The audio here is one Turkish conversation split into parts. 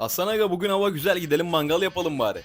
Hasan Aga bugün hava güzel gidelim mangal yapalım bari.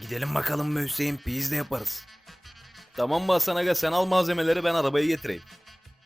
Gidelim bakalım mı Hüseyin biz de yaparız. Tamam mı Hasan Aga sen al malzemeleri ben arabayı getireyim.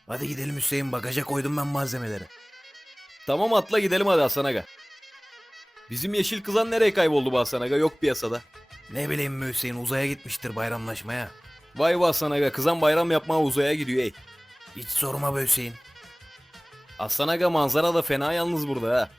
Hadi gidelim Hüseyin bagaja koydum ben malzemeleri. Tamam atla gidelim hadi Hasan Aga. Bizim yeşil kızan nereye kayboldu bu Hasan Aga yok piyasada. Ne bileyim mi Hüseyin uzaya gitmiştir bayramlaşmaya. Vay be Hasan Aga kızan bayram yapmaya uzaya gidiyor ey. Hiç sorma be Hüseyin. Hasan Aga manzara da fena yalnız burada ha.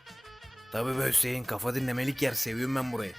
Tabii be Hüseyin kafa dinlemelik yer seviyorum ben burayı.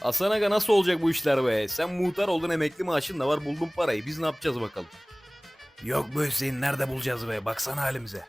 Hasan Aga nasıl olacak bu işler be? Sen muhtar oldun emekli maaşın da var buldun parayı biz ne yapacağız bakalım. Yok be Hüseyin nerede bulacağız be baksana halimize.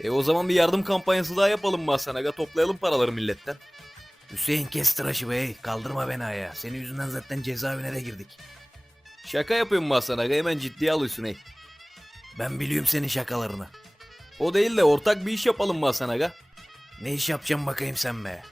E o zaman bir yardım kampanyası daha yapalım mı Hasan Aga toplayalım paraları milletten. Hüseyin kes tıraşı be kaldırma beni ayağa. Senin yüzünden zaten cezaevine de girdik. Şaka yapıyorum mu Hasan Aga hemen ciddiye alıyorsun ey. Ben biliyorum senin şakalarını. O değil de ortak bir iş yapalım mı Hasan Aga? Ne iş yapacağım bakayım sen be.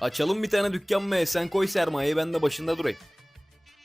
Açalım bir tane dükkan mı? Sen koy sermayeyi ben de başında durayım.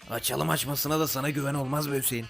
Açalım açmasına da sana güven olmaz be Hüseyin.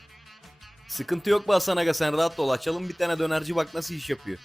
Sıkıntı yok be Hasan Aga sen rahat ol. Açalım bir tane dönerci bak nasıl iş yapıyor.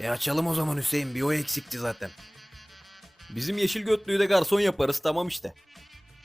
E açalım o zaman Hüseyin bir o eksikti zaten. Bizim yeşil götlüyü de garson yaparız tamam işte.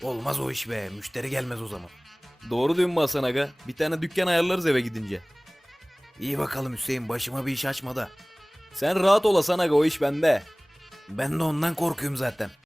Olmaz o iş be müşteri gelmez o zaman. Doğru diyorsun mu Hasan Aga? Bir tane dükkan ayarlarız eve gidince. İyi bakalım Hüseyin başıma bir iş açma da. Sen rahat ol Hasan o iş bende. Ben de ondan korkuyorum zaten.